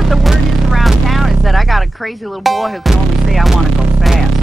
what the word is around town? Is that I got a crazy little boy who can only say I want to go fast.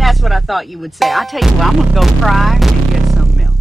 That's what I thought you would say. I tell you what, I'm gonna go cry and get some milk.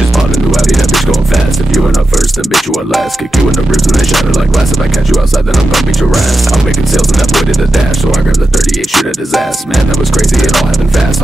Just bought a new Audi, that bitch going fast. If you ain't up first, then bitch you are last. Kick you in the ribs and they shatter like glass. If I catch you outside, then I'm gonna beat your ass. I'm making sales and that boy did a dash, so I grabbed the 38, shoot at his ass. Man, that was crazy, it all happened fast.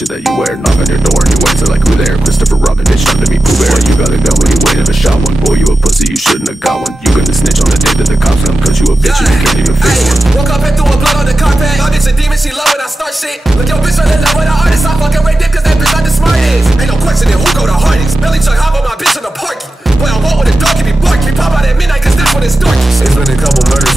Shit that you wear. Knock on your door and you answer like, who there? Christopher Robin, bitch, time to be Pooh Bear. You got a gun when you waited a shot one. Boy, you a pussy, you shouldn't have got one. You gonna snitch on the day that the cops come, cause you a bitch and you can't even face one. Woke up and threw a blood on the carpet. Y'all bitch a demon, she love when I start shit. Look, your bitch fell in love with an artist. I fucking rate them cause that bitch not the smartest. Ain't no questioning who go the hardest. Billy Chuck hop on my bitch in the parking. Boy, I walk with a dog, he be bark. We pop out at midnight cause that's when it's dark. It's been a couple murders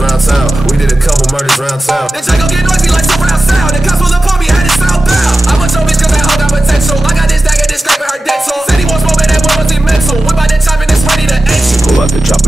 round town. We did a couple murders round town. The Django get noisy like surround sound. The cops pull up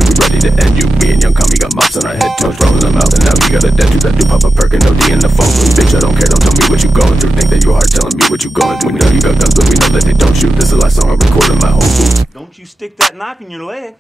we ready to end you. Me and Young Kami got mops on our head, toes rolling them out, and now you got a dead dude that do pop a perk and no D in the phone booth. Bitch, I don't care, don't tell me what you going through. Think that you hard telling me what you going through. We know you got guns, but we know that they don't shoot. This is the last song I recorded in my home booth. Don't you stick that knife in your leg.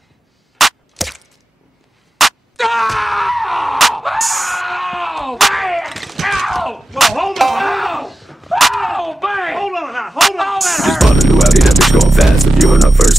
Oh! Bang! Ow! Well, hold on. Ow! Oh, bang! Hold on now. Hold on. Just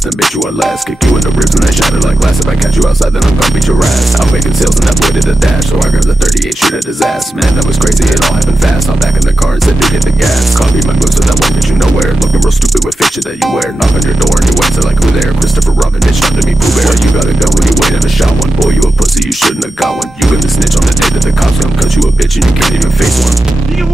then bitch you are last. Kick you in the ribs and they shatter like glass. If I catch you outside, then I'm gonna beat your ass. I'm making sales and that boy did a dash, so I grabbed the 38, shoot at his ass. Man, that was crazy, it all happened fast. Hop back in the car and said, dude, hit the gas. Copy my moves, so that won't get you nowhere. Looking real stupid with fake shit that you wear. Knock on your door and you answer like, who there? Christopher Robin, bitch, to be Pooh Bear. Boy, you got a gun when you waited a shot one. Boy, you a pussy, you shouldn't have got one. You gonna snitch on the day that the cops come, cause you a bitch and you can't even face one. You can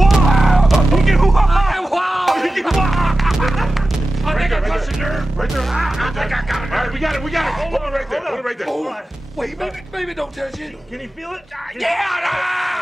a nerve. Right there. Ah, I think I got it. All right, we got it. We got it. Hold on right there. Hold it right there. Oh. Wait, maybe, maybe don't touch it. Can you feel it? Yeah.